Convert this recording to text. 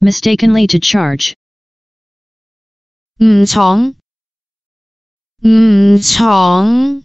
mistakenly to charge, 唔闖唔闖